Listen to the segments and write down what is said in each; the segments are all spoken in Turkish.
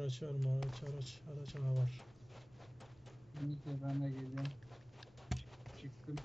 Araç var mı? Araç araç. Araç aha var. Neyse ben de geliyorum. Çıktım.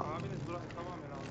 Abiniz burayı tamamen aldı.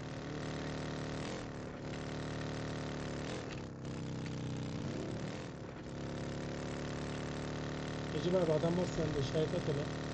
Recep abi adam var sende işaret et hele.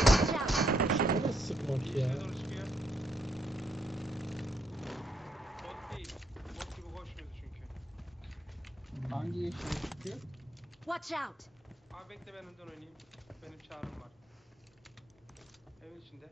Watch out! Şimdi nasıl sıkmak ya? Doğru çıkıyor. Bot değil. Bot gibi koşmuyordu çünkü. Hangi yeşile çıkıyor? Watch out! Abi bekle ben önden oynayayım. Benim çağrım var. Evin içinde.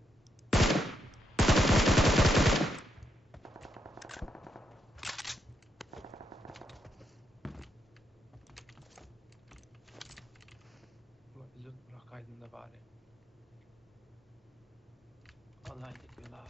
Allah ediyor la.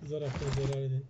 Kızlar hakkınızı helal edin.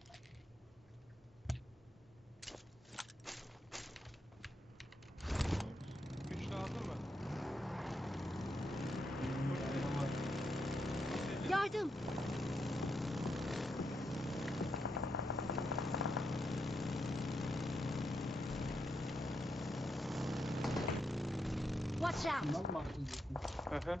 Watch out! Bundan mı bahsediyorsun?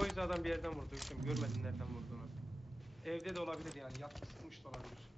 O yüzden adam bir yerden vurdu. Hüküm görmedin nereden vurduğunu. Evde de olabilir yani. Yattı sıkmış da olabilir.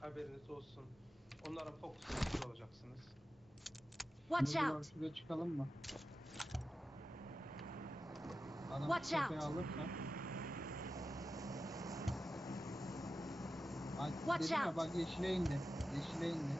Haberiniz olsun. Onların fokusu siz olacaksınız. Watch out! Şuraya çıkalım mı? Adam Watch tepeye out. alırsa. Ay, Watch ya out. bak yeşile indi. Yeşile indi.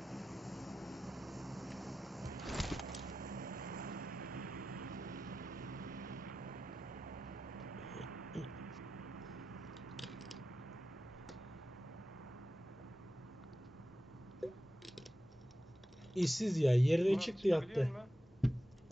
İşsiz ya. Yerine Murat, çıktı yattı.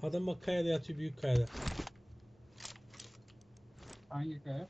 Adam bak kayada yatıyor büyük kayada. Hangi kaya?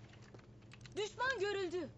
Düşman görüldü!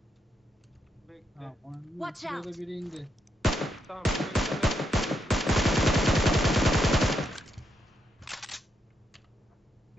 Bekle. Watch out. biri indi. Tamam.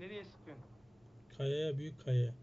Nereye sıkıyorsun? Kayaya büyük kayaya.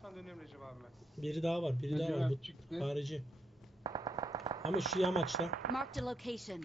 Vurduysan dönüyorum Recep abime. Biri daha var. Biri daha var. abi Bu çıktı. harici. Ama şu yamaçta. Marked a location.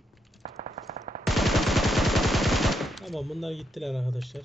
Tamam bunlar gittiler arkadaşlar.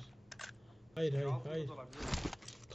Hayır hayır hayır. olabilir.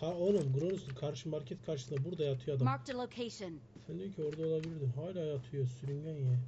Ka oğlum Gronus'un karşı market karşısında burada yatıyor adam. Marked a location. Sen diyor ki orada olabilirdin. Hala yatıyor sürüngen ya.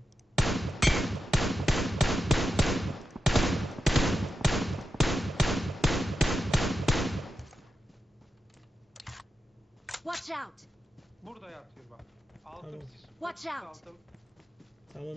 Watch out! Burada yatıyor bak. Altım Tamam. sis. Watch out. Altım. Tamam.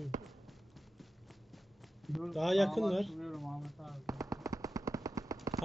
Dur, Daha yakınlar. başvuruyorum Ahmet abi.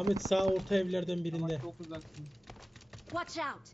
Ahmet sağ orta evlerden Ama birinde. çok uzaksın. Watch out!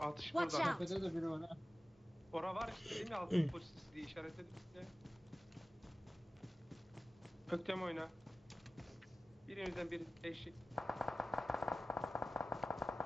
Atış Watch burada. out. Tepede de biri var ha. Ora var işte değil mi altın polis diye işaretledik de. Öktem oyna. Birimizden bir eşlik.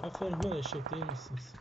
Aferin lan eşek değil misiniz?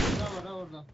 Biri daha var ha orada.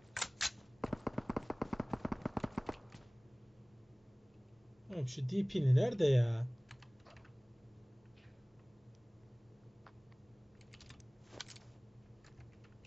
Oğlum şu DP'ni nerede ya?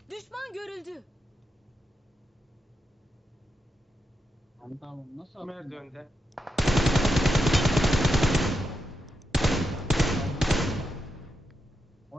Düşman görüldü! Ahmet abi nasıl attın? Merdivende.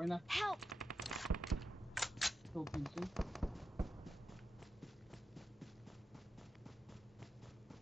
oyna. Help. Çok iyisin.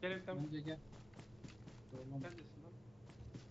Gel Ekrem. Bence gel. Tamam. Neredesin lan?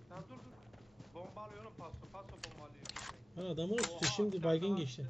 Tamam dur dur. Bombalıyorum paso paso bombalıyorum. Ha adamı da şimdi baygın geçti.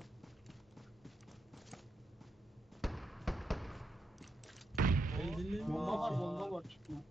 Beni dinlemiyorlar Bomba var bomba var çıkma.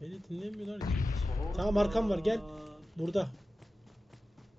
Beni dinlemiyorlar ki. Tamam arkam var gel. Burada.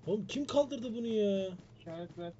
Oğlum kim kaldırdı bunu ya? İşaret ver.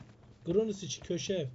Gronus içi köşe ev.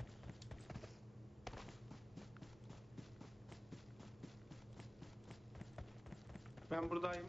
Ben buradayım.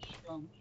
Kişi kalmış.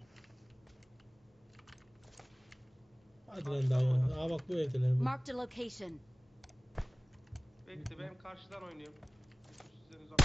Hadi lan daha. Aa bak bu evdeler bu. Marked a location. Bekle ben karşıdan oynuyorum. Sizden uzak.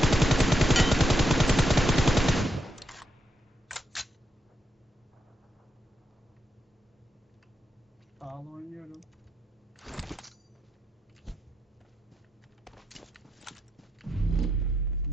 Sağlı oynuyorum.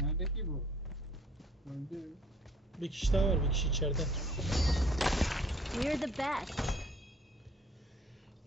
Nerede ki bu? Öldü. Bir kişi daha var bir kişi içeride. We're the best.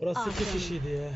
Orası iki kişiydi ya.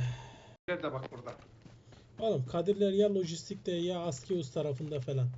Nerede bak burada. Oğlum Kadirler ya lojistikte ya Askios tarafında falan.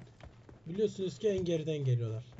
Biliyorsunuz ki en geriden geliyorlar.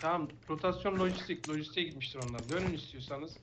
Tamam rotasyon lojistik. Lojistiğe gitmiştir onlar. Dönün istiyorsanız.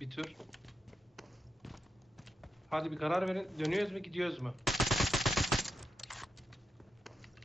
Bir tür. Hadi bir karar verin. Dönüyoruz mu gidiyoruz mu?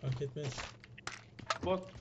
Fark etmez. Bot.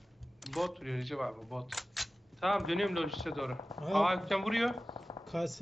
Bot vuruyor Recep abi bot. Tamam dönüyorum lojistiğe doğru. Aa Gökhan vuruyor. KS.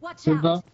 Watch Şurada. out.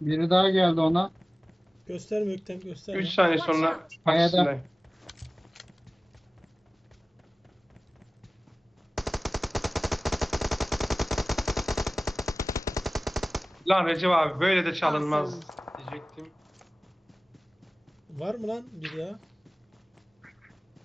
Biri daha geldi ona. Gösterme Öktem gösterme. 3 saniye sonra karşısındayım. Lan Recep abi böyle de çalınmaz diyecektim. Var mı lan bir daha?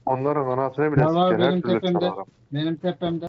Onların anasını bile Var, var, siker. Her benim türlü tepemde. çalarım. Benim tepemde.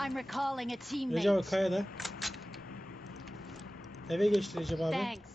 I'm recalling a Recep abi teammate. kayada. Eve Recep abi. Thanks.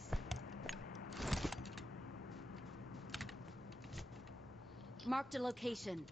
Marked a location.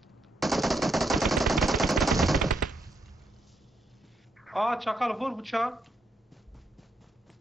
Aa çakal vur bıçağı.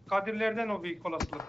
Kadirlerden o büyük olasılık.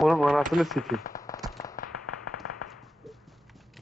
Onun anasını sikeyim.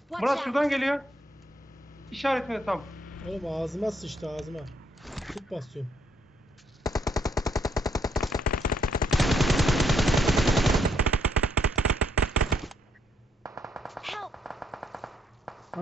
Watch Murat out. şuradan geliyor. İşaretine tam. Oğlum ağzıma sıçtı ağzıma. Tut basıyorum. Help. Hayır hayır hayır, hayır. hayır.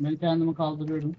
Ben kendimi kaldırıyorum.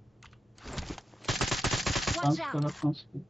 Tam Watch şu out. taraftan sıkıyor.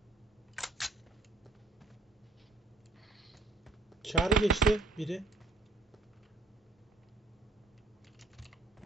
Çağrı geçti biri.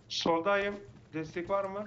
Soldayım. Destek var mı?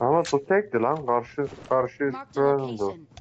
Ama bu tekti lan. Karşı karşı Marked a döndü. location.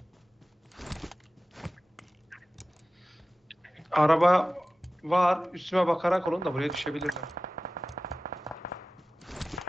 Araba var. Üstüme bakarak olun da buraya düşebilirler.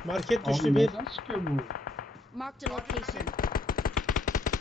Market düştü bir. nereden bu? Marked a location.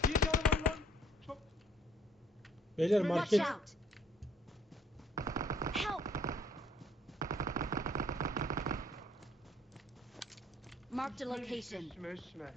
Bir canı var lan. Çok Beyler Watch market. out. Help. Marked a location. Üstüme üstüme.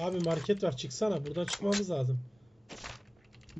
Abi market var çıksana buradan çıkmamız lazım.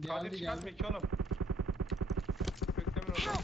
Kadir Geldi ki oğlum. Gökdemin orada.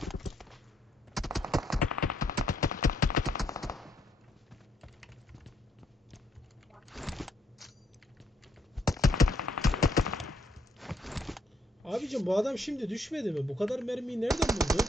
Abicim bu adam şimdi düşmedi mi? Bu kadar mermiyi nereden buldu?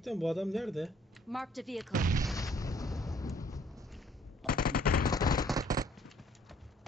Ökten bu adam nerede? Marked a vehicle.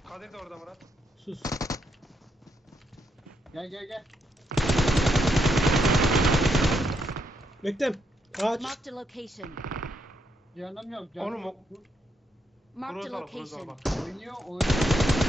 Kadir de orada Murat. Sus. Gel gel gel. Bektem. Ağaç. Marked a location. Canım yok canım Oğlum o. Marked a al, al location. bak. Oynuyor oynuyor.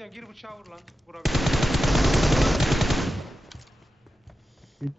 Görkem gir bıçağı vur lan.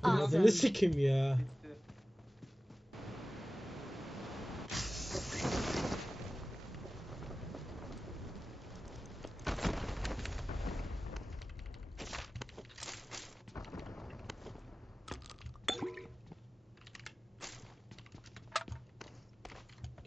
Aa. Adını sikim ya. Bitti.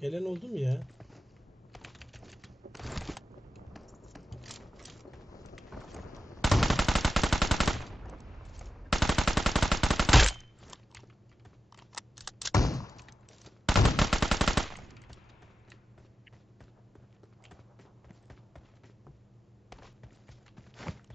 Gelen oldu mu ya?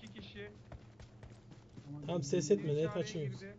İki kişi. Tamam ses etme net girdi.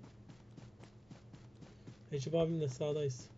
Recep abimle sağdayız.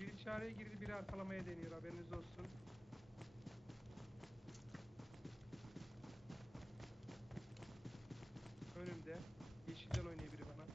Biri içeriye girdi, biri arkalamaya deniyor. Haberiniz olsun. Önümde. Yeşilden oynuyor biri bana.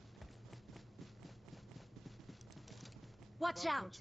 Watch out!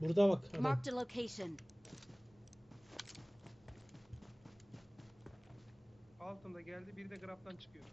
Burada bak adam. Marked a location. Altında geldi, biri de graptan çıkıyor.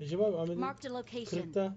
Recep abi Ahmet'in Marked a location. kırıkta.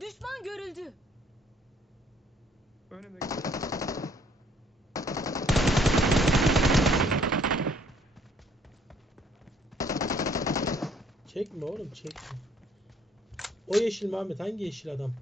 Düşman görüldü. Önümde. Çekme oğlum çekme. O yeşil mi Ahmet? Hangi yeşil adam?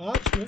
Ağaç mı?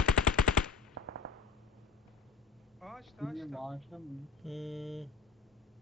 Ağaçta Bilmiyorum ağaçta. ağaçta mı? Hmm.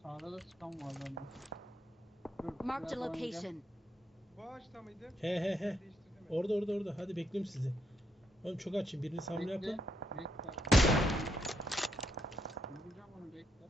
Sağda da sıkan var bana. Dur, Marked a biraz oynayacağım. location. Bu ağaçta mıydı? He he he. Değiştirdim mi? Orada orada orada. Hadi bekliyorum sizi. Oğlum çok açım. Birini hamle Bekle, yapın. bekle. Vuracağım onu bekle.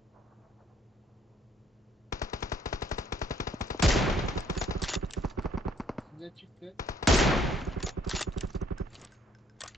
Size çıktı.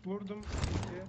Vurdum. ikiye.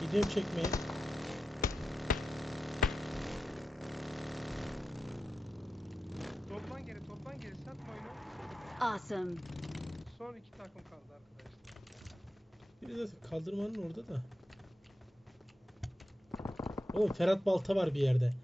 Gidiyorum çekmeye. Toplan geri, toplan geri. Satma oyunu. Awesome. Son iki takım kaldı arkadaşlar. Biri de kaldırmanın orada da. Oğlum Ferhat Balta var bir yerde.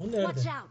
O Watch nerede? out!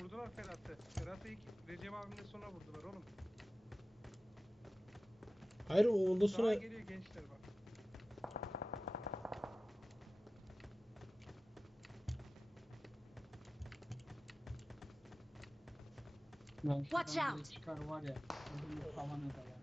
Vurdular Ferhat'ı. Ferhat'ı ilk Recep abimle sonra vurdular oğlum. Hayır o ondan Daha sonra geliyor gençler bak. Ben Watch out. çıkar var ya. Tavan eder ya.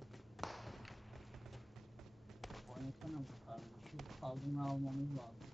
Oynasana bu kardeşi. Şu kaldırma almamız lazım.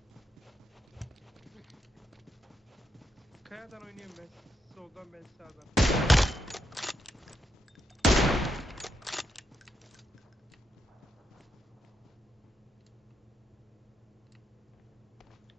Kayadan oynuyorum ben. Soldan ben sağdan.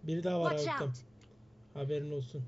Biri daha var Watch out! Haberin olsun.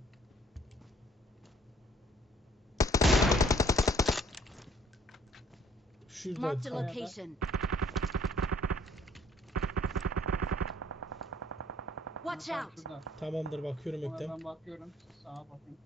Şurada. Marked location. Watch out! Tamamdır bakıyorum Ona Öktem. ben bakıyorum. Sağa bakın.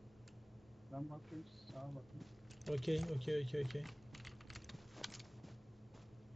Ben bakıyorum. Sağa bakın. Okey okey okey okey.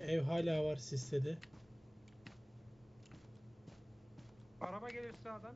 Ev hala var sisledi. Araba gelir sağdan.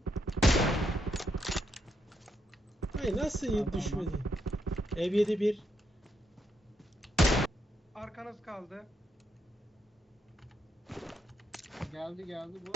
Ay nasıl Tamam, düşmedi? Ev 7 1. Arkanız kaldı. Geldi geldi bu.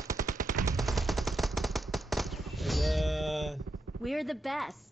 Helal. We're the best.